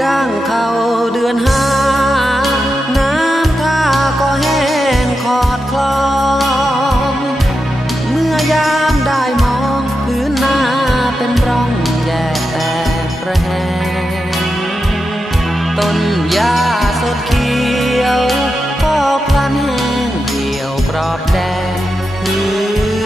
ย่างเข่าเดือนห้า น้ำท่าก็แห้งขอดคลองเมื่อยามได้มองพื้นหน้าเป็นร่องแยกแตกระแหงต้นหญ้าสดเขียวก็พลันแห้งเหี่ยวกรอบแดงพื้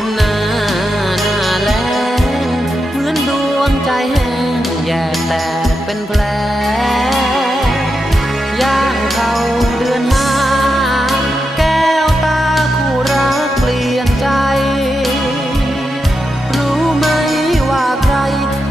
นหน้าหน้าแลงเหมือนดวงใจแห้งแยก เป็นแผลย่างเข้าเดือนห้าแก้วตาคู่รักเปลี่ยนใจ รู้ไหมว่าใคร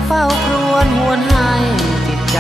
เฝ้าครวญหวนให้จิตใจ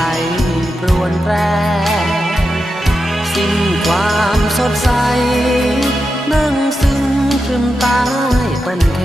ปรวนแปรสิ้นความสดใส นั่งซึ้งครึมใต้ต้นแค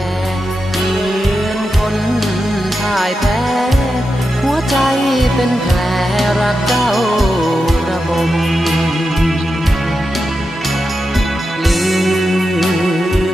เหมือนคนพ่ายแพ้ ใจเป็นแผลรักเจ้าระบมลื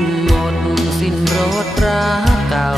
มหมดสิ้นรสรักเก่า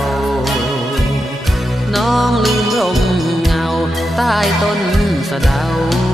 น้องลืมร่มเงา ใต้ต้นสะเดา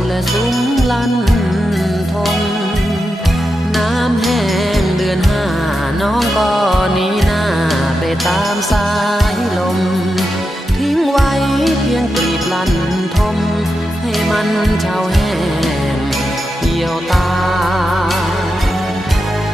และซุ้มลันทมน้ำแห้งเดือนห้าน้องก็นีหน้าไปตามสา ลีบลันทม ให้มันเฉาแห้งเหี่ยวตา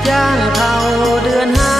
ย่างเข้าเดือนห้า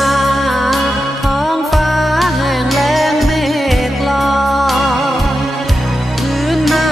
ท้องฟ้าแห้งแล้งเมฆลอยพื้นหน้า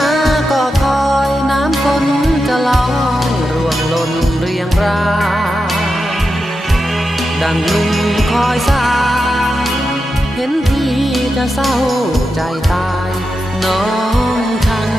ก็คอยน้ำฝนจะลอยรวงหล่นเรียงรายดังหนุ่มคอยสาเห็นพี่จะเศร้าใจตาย น้องทั้ง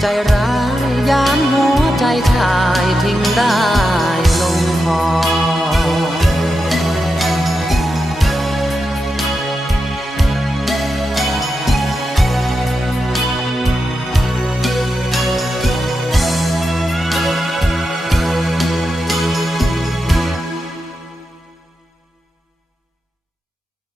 ใจร้า